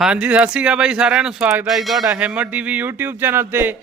ਹਾਂਜੀ, ਸਤਿ ਸ਼੍ਰੀ ਅਕਾਲ ਬਾਈ, ਸਾਰਿਆਂ ਨੂੰ ਸਵਾਗਤ ਹੈ ਜੀ ਤੁਹਾਡਾ ਹਿੰਮਤ ਟੀਵੀ YouTube ਚੈਨਲ ਤੇ।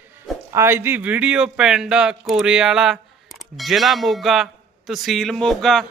ਅੱਜ ਦੀ ਵੀਡੀਓ ਪਿੰਡ ਕੋਰੇ ਵਾਲਾ ਜ਼ਿਲ੍ਹਾ ਮੋਗਾ, ਤਹਿਸੀਲ ਮੋਗਾ।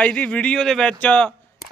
ਅੱਜ ਦੀ ਵੀਡੀਓ ਦੇ ਵਿੱਚ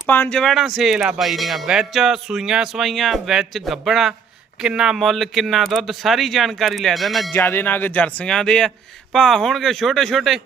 ਪੰਜ ਵਹਿਣਾ ਸੇਲ ਆ ਬਾਈ ਦੀਆਂ, ਵਿੱਚ ਸੂਈਆਂ ਸਵਾਈਆਂ, ਵਿੱਚ ਗੱਬਣਾ, ਕਿੰਨਾ ਮੁੱਲ, ਕਿੰਨਾ ਦੁੱਧ, ਸਾਰੀ ਜਾਣਕਾਰੀ ਲੈ ਦੇਣਾ ਜਿਆਦੇ ਨਾਗ ਜਰਸੀਆਂ ਦੇ ਆ। ਭਾ ਹੋਣਗੇ ਛੋਟੇ ਛੋਟੇ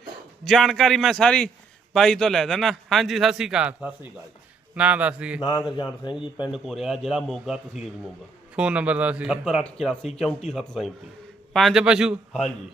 ਜਾਣਕਾਰੀ ਮੈਂ ਸਾਰੀ ਬਾਈ ਤੋਂ ਲੈ ਦੇਣਾ ਹਾਂਜੀ, ਸਤਿ ਸ਼੍ਰੀ ਅਕਾਲ। ਸਤਿ ਸ੍ਰੀ ਅਕਾਲ ਜੀ। ਨਾਂ ਦੱਸ ਦਈਏ। ਨਾਂ ਗੁਰਜਾਨ ਸਿੰਘ ਜੀ ਪਿੰਡ ਕੋਰਿਆ ਜ਼ਿਲ੍ਹਾ ਮੋਗਾ ਤਹਿਸੀਲ ਵੀ ਮੋਗਾ। ਫੋਨ ਨੰਬਰ ਦੱਸ ਦਈਏ। 7884 34737 ਪੰਜ ਪਸ਼ੂ? ਹਾਂਜੀ।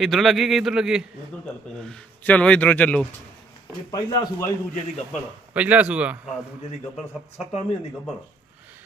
ਇਧਰੋਂ ਲੱਗੀ ਕਿ ਇਧਰੋਂ ਲੱਗੀ? ਇਧਰੋਂ ਚੱਲ ਜੀ। ਚਲੋ ਇਧਰੋਂ ਚੱਲੋ। ਇਹ ਪਹਿਲਾ ਸੂਆ ਹੀ ਦੂਜੇ ਦੀ ਗੱਬਣ ਪਹਿਲਾ ਸੂਆ? ਹਾਂ ਦੂਜੇ ਦੀ ਗੱਬਣ 7 ਮਹੀਨੇ ਦੀ ਗੱਬਣ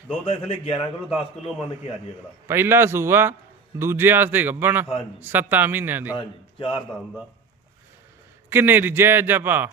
ਦੁੱਧ ਦਾ ਇਥਲੇ 11 ਕਿਲੋ 10 ਕਿਲੋ ਮੰਨ ਕੇ ਆ ਜੀ ਅਗਲਾ। ਪਹਿਲਾ ਸੂਆ ਦੂਜੇ ਵਾਸਤੇ ਗੱਬਣ ਹਾਂਜੀ। 7 ਮਹੀਨਿਆਂ ਦੀ। ਹਾਂਜੀ ਚਾਰ ਦੰਦ ਦਾ ਕਿੰਨੇ ਦੀ? ਜੈ ਜਪਾ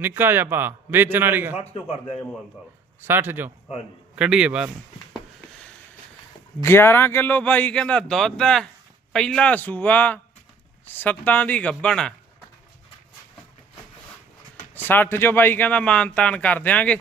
ਨਿੱਕਾ ਜਪਾ ਵੇਚਣ ਵਾਲੀ 60 ਚੋਂ ਕਰ ਦਿਆਂਗੇ ਮਾਨਤਾ 60 ਚੋਂ? ਹਾਂਜੀ। ਕੱਢੀਏ ਬਾਹਰ ਨੂੰ। 11 ਕਿਲੋ ਬਾਈ ਕਹਿੰਦਾ ਦੁੱਧ ਹੈ ਪਹਿਲਾ ਸੂਆ ਸੱਤਾਂ ਦੀ ਗੱਬਣ ਹੈ। 60 ਚੋਂ ਬਾਈ ਕਹਿੰਦਾ ਮਾਨ ਤਾਨ ਕਰ ਦਿਆਂਗੇ।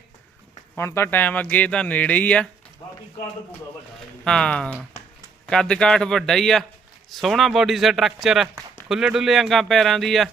ਹੁਣ ਤਾਂ ਟਾਈਮ ਅੱਗੇ ਤਾਂ ਨੇੜੇ ਹੀ ਆ। ਬਾਕੀ ਕੱਦ ਪੂਰਾ ਵੱਡਾ। ਹਾਂ ਕੱਦ ਕਾਠ ਵੱਡਾ ਹੀ ਆ। ਸੋਹਣਾ ਬੋਡੀ ਸਟਰਕਚਰ ਆ ਖੁੱਲੇ ਡੁੱਲੇ ਅੰਗਾਂ ਪੈਰਾਂ ਦੀ ਆ।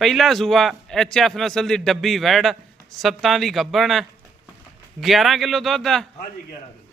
ਪਹਿਲਾ ਸੂਆ ਐਚ ਐਫ ਨਸਲ ਦੀ ਡੱਬੀ ਵੈੜ ਸੱਤਾਂ ਦੀ ਗੱਬਣ ਹੈ। 11 ਕਿਲੋ ਦੁੱਧ ਆ ਹਾਂਜੀ 11 ਕਿਲੋ।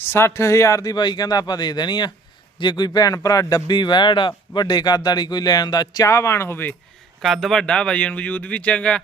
60000 ਦੀ ਬਾਈ ਕਹਿੰਦਾ ਆਪਾਂ ਦੇ ਦੇਣੀ ਆ। ਜੇ ਕੋਈ ਭੈਣ ਭਰਾ ਡੱਬੀ ਵੈੜ ਵੱਡੇ ਕੱਦ ਵਾਲੀ ਕੋਈ ਲੈਣ ਦਾ ਚਾਹਵਾਨ ਹੋਵੇ ਕੱਦ ਵੱਡਾ ਵਜਨ ਵਜੂਦ ਵੀ ਚੰਗਾ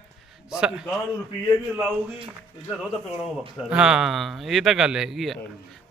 ਬਾਕੀ ਗਾਂ ਨੂੰ ਰੁਪਈਏ ਵੀ ਲਾਊਗੀ ਇਹਦਾ ਦੁੱਧ ਪਿਉਣਾ ਉਹ ਵਕਤ ਹਾਂ ਇਹ ਤਾਂ ਗੱਲ ਹੈਗੀ ਆ।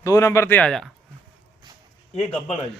ਦੋ ਨੰਬਰ ਤੇ ਆ ਜਾ। ਇਹ ਗੱਬਣ ਹੈ ਜੀ।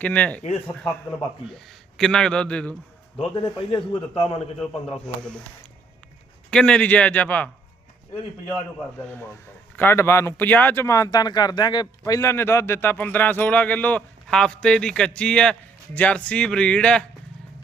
ਕਿੰਨੇ ਇਹਦੇ 7 ਦਿਨ ਬਾਕੀ ਆ। ਕਿੰਨਾ ਕੁ ਦੁੱਧ ਦੇ ਦੂ? ਦੁੱਧ ਨੇ ਪਹਿਲੇ ਸੂਏ ਦਿੱਤਾ ਮੰਨ ਕੇ ਚਲੋ 15 16 ਕਿਲੋ। ਕਿੰਨੇ ਦੀ ਜਾਇਜ਼ ਆ ਭਾ? ਇਹ ਵੀ 50 ਜੋ ਕਰ ਦਿਆਂਗੇ ਮਾਨਤਾ ਕੱਢ ਬਾਹਰ ਨੂੰ 50 ਚ ਮਾਨਤਾਨ ਕਰ ਦਿਆਂਗੇ। ਪਹਿਲਾਂ ਨੇ ਦੁੱਧ ਦਿੱਤਾ 15 16 ਕਿਲੋ ਹਫ਼ਤੇ ਦੀ ਕੱਚੀ ਹੈ ਜਰਸੀ ਬਰੀਡ ਹੈ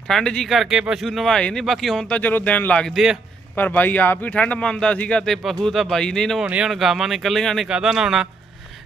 ਠੰਡ ਜੀ ਕਰਕੇ ਪਸ਼ੂ ਨਵਾਏ ਨਹੀਂ ਬਾਕੀ ਹੁਣ ਤਾਂ ਚਲੋ ਦਿਨ ਲੱਗਦੇ ਆ। ਪਰ ਬਾਈ ਆਪ ਹੀ ਠੰਡ ਮੰਨਦਾ ਸੀਗਾ ਤੇ ਪਸ਼ੂ ਤਾਂ ਬਾਈ ਨੇ ਹੀ ਨਵਾਉਣੇ ਹੁਣ ਗਾਵਾਂ ਨੇ ਕੱਲੀਆਂ ਨੇ ਕਾਹਦਾ ਨਹਾਉਣਾ?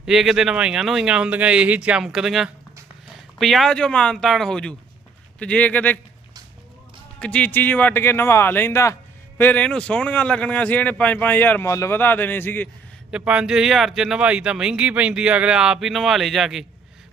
ਇਹ ਕਿਤੇ ਨਵਾਈਆਂ ਨਵਾਈਆਂ ਹੁੰਦੀਆਂ ਇਹੀ ਚਮਕਦੀਆਂ। 50 ਜੋ ਮਾਨਤਾਨ ਹੋ ਜੂ। ਤੇ ਜੇ ਕਿਤੇ ਇੱਕ ਚੀਚੀ ਜੀ ਵੱਟ ਕੇ ਨਵਾ ਲੈਂਦਾ, ਫਿਰ ਇਹਨੂੰ ਸੋਹਣੀਆਂ ਲੱਗਣੀਆਂ ਸੀ, ਇਹਨੇ 5-5000 ਮੁੱਲ ਵਧਾ ਦੇਣੇ ਸੀਗੇ। ਤੇ 5000 ਚ ਨਵਾਈ ਤਾਂ ਮਹਿੰਗੀ ਪੈਂਦੀ ਅਗਲੇ ਆਪ ਹੀ ਨਵਾ ਲੈ ਜਾ ਕੇ।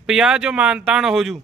50 ਜੋ ਮਾਨਤਾਨ ਹੋ ਜੂ।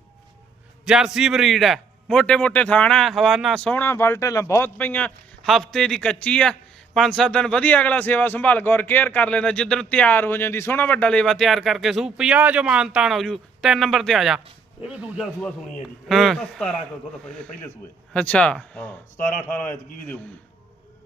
ਜਰਸੀ ਬਰੀਡ ਹੈ ਮੋٹے-ਮੋٹے ਥਾਣਾ ਹਵਾਨਾ ਸੋਹਣਾ, ਬਲਟਲ ਬਹੁਤ ਪਈਆਂ, ਹਫ਼ਤੇ ਦੀ ਕੱਚੀ ਆ 5-7 ਦਿਨ ਵਧੀਆ ਅਗਲਾ ਸੇਵਾ ਸੰਭਾਲ ਗੌਰ ਕੇਅਰ ਕਰ ਲੈਂਦਾ ਜਿੱਦਣ ਤਿਆਰ ਹੋ ਜਾਂਦੀ, ਸੋਹਣਾ ਵੱਡਾ ਲੇਵਾ ਤਿਆਰ ਕਰਕੇ ਸੂ 50 ਜੋ ਮਾਨਤਾਨ ਹੋ ਜੂ 3 ਨੰਬਰ ਤੇ ਆ ਜਾ। ਇਹ ਵੀ ਦੂਜਾ ਸੂਆ ਸੁਣੀ ਹੈ ਜੀ। ਇਹ ਤਾਂ 17 ਕਿਲੋ ਦੁੱਧ ਪਹਿਲੇ ਪਹਿਲੇ ਸੂਏ। ਅੱਛਾ। ਹਾਂ 17 18 ਐਤਕੀ ਵੀ ਦੇਊਗੀ।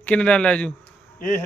ਕਿੰਨੇ ਦਿਨ ਲੈ ਜੂ? ਇਹ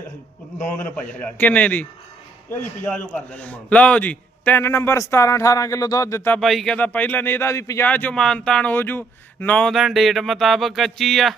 9 ਦਿਨ ਪਾਈ ਹਜਾ ਕਿੰਨੇ ਦੀ? ਇਹ ਵੀ 50 ਜੋ ਕਰ ਦਿਆਂਗੇ ਮਾਨ ਲਓ ਜੀ ਤਿੰਨ ਨੰਬਰ 17 18 ਕਿਲੋ ਦੁੱਧ ਦਿੱਤਾ ਬਾਈ ਕਹਿੰਦਾ ਪਹਿਲਾਂ ਨੇ ਇਹਦਾ ਵੀ 50 ਚੋਂ ਮਾਨਤਾਨ ਹੋ ਜੂ। 9 ਦਿਨ ਡੇਟ ਮੁਤਾਬਕ ਕੱਚੀ ਆ।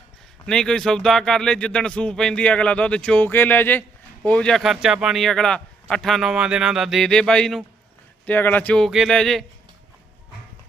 ਨਹੀਂ ਕੋਈ ਸੌਦਾ ਕਰ ਲੇ ਜਿੱਦਣ ਸੂ ਪੈਂਦੀ ਅਗਲਾ ਦੁੱਧ ਚੋ ਕੇ ਲੈ ਜੇ। ਉਹ ਜਿਹਾ ਖਰਚਾ ਪਾਣੀ ਅਗਲਾ 8-9 ਦਿਨਾਂ ਦਾ ਦੇ ਦੇ ਬਾਈ ਨੂੰ। ਤੇ ਅਗਲਾ ਚੋ ਕੇ ਲੈ ਜੇ।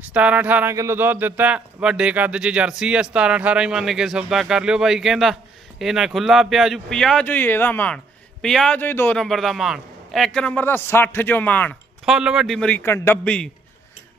17 18 ਕਿਲੋ ਦੁੱਧ ਦਿੱਤਾ। ਵੱਡੇ ਕੱਦ 'ਚ ਜਰਸੀ ਆ 17 18 ਹੀ ਮੰਨ ਕੇ ਸੌਦਾ ਕਰ ਲਿਓ ਬਾਈ ਕਹਿੰਦਾ। ਇਹ ਨਾ ਖੁੱਲਾ ਪਿਆ ਜੂ 50 ਚੋਂ ਹੀ ਇਹਦਾ ਮਾਣ 50 ਚੋਂ ਹੀ 2 ਨੰਬਰ ਦਾ ਮਾਣ ਇੱਕ ਨੰਬਰ ਦਾ 60 ਚੋਂ ਮਾਣ ਫੁੱਲ ਵੱਡੀ ਅਮਰੀਕਨ ਡੱਬੀ।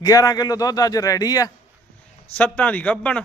11 ਕਿਲੋ ਦੁੱਧ ਅੱਜ ਰੈਡੀ ਆ ਸੱਤਾਂ ਦੀ ਗੱਬਣ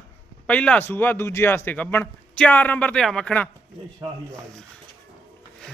ਪਹਿਲਾ ਸੂਆ ਦੂਜੇ ਵਾਸਤੇ ਗੱਬਣ 4 ਨੰਬਰ ਤੇ ਆ ਮੱਖਣਾ। ਇਹ ਸ਼ਾਹੀ ਵਾਲ ਜੀ।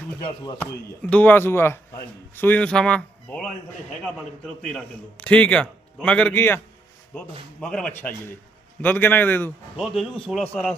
ਦੂਜਾ ਸੂਆ ਸੂਈ ਆ। ਦੂਆ ਸੂਆ ਹਾਂਜੀ। ਸੂਈ ਨੂੰ ਸਮਾਂ। ਬੋਲਾ ਜੀ ਥਲੇ ਹੈਗਾ ਬਣ ਕੇ ਚਲੋ 13 ਕਿਲੋ। ਠੀਕ ਆ ਮਗਰ ਕੀ ਆ? ਦੁੱਧ ਮਗਰ ਵੱਛਾ ਜੀ ਇਹਦੇ। ਦੁੱਧ ਕਿੰਨਾ ਕੁ ਦੇ ਦੂ? ਦੁੱਧ ਦੇ ਜੂਗੀ 16 17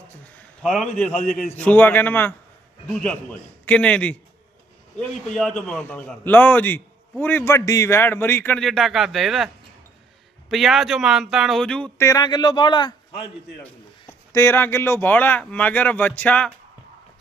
18 ਵੀ ਦੇ ਸਕਦੀ ਹੈ ਕਈ ਸੂਆ ਕਿੰਨਵਾ ਦੂਜਾ ਸੂਆ ਜੀ। ਕਿੰਨੇ ਦੀ? ਇਹ ਵੀ 50 ਚੋਂ ਮਾਨਤਾਨ ਕਰ ਲਓ ਜੀ ਪੂਰੀ ਵੱਡੀ ਵੈੜ ਅਮਰੀਕਨ ਜਿੱਡਾ ਕੱਦ ਹੈ ਇਹਦਾ। 50 ਚੋਂ ਮਾਨਤਾਨ ਹੋ ਜੂ 13 ਕਿਲੋ ਬੌਲਾ? ਹਾਂਜੀ 13 ਕਿਲੋ। 13 ਕਿਲੋ ਬੌਲਾ ਮਗਰ ਵੱਛਾ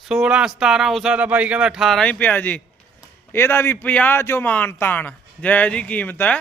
16 17 ਹੋ ਸਕਦਾ ਬਾਈ ਕਹਿੰਦਾ 18 ਹੀ ਪਿਆ ਜੀ। ਇਹਦਾ ਵੀ 50 ਚੋਂ ਮਾਨਤਾਨ। ਜੈ ਜੀ ਕੀਮਤ ਹੈ।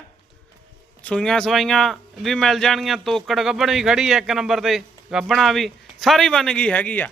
ਸੂਈਆਂ ਸਵਾਈਆਂ ਵੀ ਮਿਲ ਜਾਣਗੀਆਂ ਤੋਕੜ ਗੱਬਣ ਵੀ ਖੜੀ ਇੱਕ ਨੰਬਰ ਤੇ ਗੱਬਣਾ ਵੀ ਸਾਰੀ ਬਣ ਗਈ ਹੈਗੀ ਆ।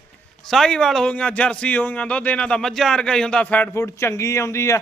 ਸਾਹੀਵਾਲ ਹੋ ਗਈਆਂ ਜਰਸੀ ਹੋ ਗਈਆਂ ਦੁੱਧ ਇਹਨਾਂ ਦਾ ਮੱਝਾਂ ਵਰਗਾ ਹੀ ਹੁੰਦਾ ਫੈਟ ਫੂਡ ਚੰਗੀ ਆਉਂਦੀ ਆ।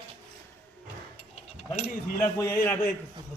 ਠੰਡੀ ਸੀ ਨਾ ਕੋਈ ਇਹ ਨਾ ਕੋਈ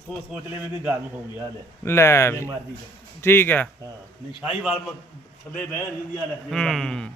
ਸੋਚ ਸੋਚ ਲੈ ਵੀ ਗਰਮ ਹੋ ਗਿਆ ਲੈ ਲੈ ਵੀ। ਮਰਜ਼ੀ ਠੀਕ ਹੈ ਹਾਂ ਨਿਸ਼ਾਈ ਵਾਲ ਮ- ਥੱਲੇ ਬਹਿ ਰਹੀ ਆ ਲੈ ਜੇ ਮਰਜ਼ੀ। ਹੂੰ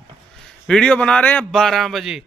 ਵੀਡੀਓ ਬਣਾ ਰਹੇ ਆ 12 ਵਜੇ।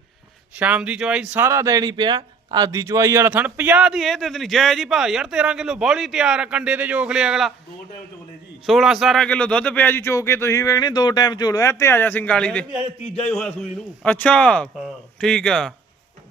ਸ਼ਾਮ ਦੀ ਚਵਾਈ ਸਾਰਾ ਦੇਣ ਹੀ ਪਿਆ। ਆਦੀ ਚਵਾਈ ਵਾਲਾ ਥਣ 50 ਦੀ ਇਹ ਤੇ ਨਹੀਂ ਜੈ ਜੀ ਭਾ ਯਾਰ 13 ਕਿਲੋ ਬੌਲੀ ਤਿਆਰ ਆ ਕੰਡੇ ਤੇ ਜੋਖ ਲਿਆ ਅਗਲਾ। ਦੋ ਟਾਈਮ ਚੋਲੇ ਜੀ। 16 17 ਕਿਲੋ ਦੁੱਧ ਪਿਆ ਜੀ ਚੋ ਕੇ ਤੁਸੀਂ ਵੇਖਣੀ ਦੋ ਟਾਈਮ ਚੋਲੋ। ਐ ਤੇ ਆ ਜਾ ਸਿੰਗਾਲੀ ਦੇ। ਵੀ ਇਹ ਤੀਜਾ ਹੀ ਹੋਇਆ ਸੂਈ ਨੂੰ। ਅੱਛਾ। ਹਾਂ। ਠੀਕ ਆ।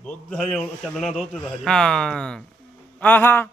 ਦੁੱਧ ਹਜੇ ਹੁਣ ਚੱਲਣਾ ਦੁੱਧ ਤੇ ਤਾਂ ਹਜੇ। ਹਾਂ। ਆਹਾ।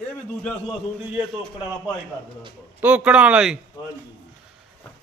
ਇਹ ਵੀ ਦੂਜਾ ਸੂਆ ਸੁੰਦੀ ਜੇ ਤੋਕੜਾ ਵਾਲਾ ਭਾਈ ਕਰ ਦੇਣਾ। ਤੋਕੜਾਂ ਵਾਲਾ ਹੀ। ਹਾਂਜੀ।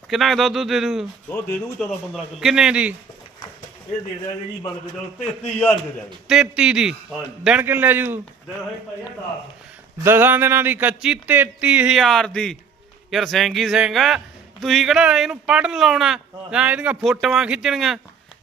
ਕਿੰਨਾ ਕੁ ਦੁੱਧ ਦੇ ਦੂ? ਦੁੱਧ ਦੇ ਦੂ 14 15 ਕਿਲੋ। ਕਿੰਨੇ ਦੀ? ਇਹ ਦੇ ਦਿਆਂਗੇ ਜੀ ਬੰਦ ਕੇ ਚਲੋ 33000 ਦੇ ਦਿਆਂਗੇ। 33 ਦੀ? ਹਾਂਜੀ। ਦਿਨ ਕਿੰਨੇ ਲੈ ਜੂ? ਦੇ ਹੈ ਭਾਈ 10 ਦਸਾਂ। ਦਿਨਾਂ ਦੀ ਕੱਚੀ 33000 ਦੀ। ਯਾਰ ਸੈਂਗੀ ਸਿੰਘ ਤੁਸੀਂ ਕਿਹੜਾ ਇਹਨੂੰ ਪੜਨ ਲਾਉਣਾ? ਜਾਂ ਇਹਦੀਆਂ ਫੋਟੋਆਂ ਖਿੱਚਣੀਆਂ?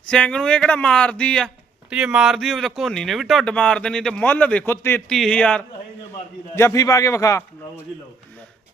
ਸਿੰਘ ਨੂੰ ਇਹ ਕਿਹੜਾ ਮਾਰਦੀ ਆ? ਤੇ ਜੇ ਮਾਰਦੀ ਹੋਵੇ ਤਾਂ ਕੋਨੀ ਨੇ ਵੀ ਢੁੱਡ ਮਾਰ ਦੇਣੀ ਤੇ ਮੁੱਲ ਵੇਖੋ 33000 ਹੈ ਜੇ ਮਰਜ਼ੀ ਲੈ। ਜੱਫੀ ਪਾ ਕੇ ਵਿਖਾ। ਲਓ ਜੀ ਲਓ।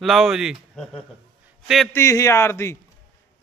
ਲਓ ਜੀ। 33000 ਦੀ।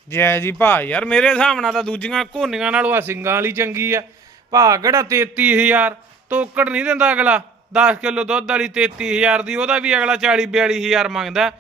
ਜੈ ਜੀ ਭਾ ਯਾਰ, ਮੇਰੇ ਹਿਸਾਬ ਨਾਲ ਤਾਂ ਦੂਜੀਆਂ ਕੋਨੀਆਂ ਨਾਲੋਂ ਆ ਸਿੰਘਾਂ ਵਾਲੀ ਚੰਗੀ ਆ। ਭਾ ਕਿਹੜਾ 33000 ਤੋਕੜ ਨਹੀਂ ਦਿੰਦਾ ਅਗਲਾ। 10 ਕਿਲੋ ਦੁੱਧ ਵਾਲੀ 33000 ਦੀ, ਉਹਦਾ ਵੀ ਅਗਲਾ 40 42000 ਮੰਗਦਾ।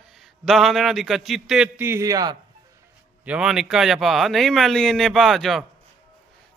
10 ਦਿਨਾਂ ਦੀ ਕੱਚੀ 33000 ਜਮਾ ਨਿੱਕਾ ਜਿਹਾ ਭਾ, ਨਹੀਂ ਮਿਲਣੀ ਇੰਨੇ ਭਾ ਚ।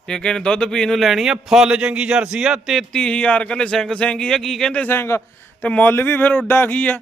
ਜੇ ਕਿਸੇ ਨੇ ਦੁੱਧ ਪੀਣ ਨੂੰ ਲੈਣੀ ਆ, ਫੁੱਲ ਚੰਗੀ ਜਰਸੀ ਆ 33000 ਕੱਲੇ ਸਿੰਘ ਸਿੰਘੀ ਆ, ਕੀ ਕਹਿੰਦੇ ਸਿੰਘ? ਤੇ ਮੁੱਲ ਵੀ ਫਿਰ ਉੱਡਾ ਕੀ ਆ?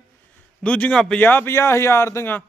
ਦੂਜੀਆਂ 50 50000 ਦੀਆਂ।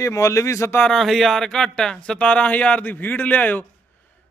ਤੇ ਮੁੱਲ ਵੀ 17000 ਘੱਟ ਹੈ। 17000 ਦੀ ਫੀਡ ਲਿਆਇਓ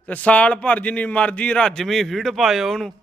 ਤੇ ਸਾਲ ਭਰ ਜਿੰਨੀ ਮਰਜ਼ੀ ਰੱਜਵੀਂ ਫੀਡ ਪਾਇਓ ਉਹਨੂੰ,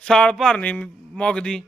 ਸਾਲ ਭਰ ਨਹੀਂ ਮੁੱਕਦੀ।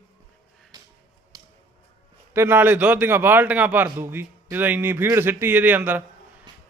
ਤੇ ਨਾਲੇ ਦੁੱਧ ਦੀਆਂ ਬਾਲਟੀਆਂ ਭਰ ਦੂਗੀ ਜਦੋਂ ਇੰਨੀ ਫੀਡ ਸਿੱਟੀ ਇਹਦੇ ਅੰਦਰ।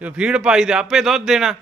ਜੋ ਫੀਡ ਪਾਈ ਤੇ ਆਪੇ ਦੁੱਧ ਦੇਣਾ।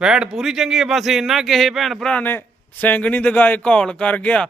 ਵੈੜ ਪੂਰੀ ਚੰਗੀ ਹੈ, ਬਸ ਇੰਨਾ ਕਿਸੇ ਭੈਣ ਭਰਾ ਨੇ ਸਿੰਘ ਨਹੀਂ ਦਗਾਏ, ਘੋਲ ਕਰ ਗਿਆ।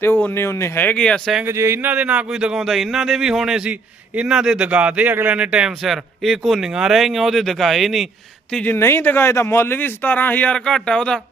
ਤੇ ਉਹ ਉਹਨੇ ਉਹਨੇ ਹੈਗੇ ਆ, ਸਿੰਘ ਜੇ ਇਹਨਾਂ ਦੇ ਨਾ ਕੋਈ ਦਗਾਉਂਦਾ, ਇਹਨਾਂ ਦੇ ਵੀ ਹੋਣੇ ਸੀ। ਇਹਨਾਂ ਦੇ ਦਗਾ ਅਗਲਿਆਂ ਨੇ ਟਾਈਮ ਸਿਰ। ਇਹ ਕੋਨੀਆਂ ਰਹਿ ਗਈਆਂ, ਉਹਦੇ ਦਗਾਏ ਨਹੀਂ। ਤੇ ਜੇ ਨਹੀਂ ਦਗਾਏ ਤਾਂ ਮੁੱਲ ਵੀ 17000 ਘੱਟ ਆ ਉਹਦਾ।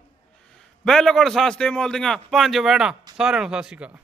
ਬਿਲਕੁਲ ਸਸਤੇ ਮੁੱਲ ਦੀਆਂ, ਪੰਜ ਵੈੜਾਂ ਸਾਰਿਆਂ ਨੂੰ ਸਤਿ ਸ਼੍ਰੀ ਅਕਾਲ।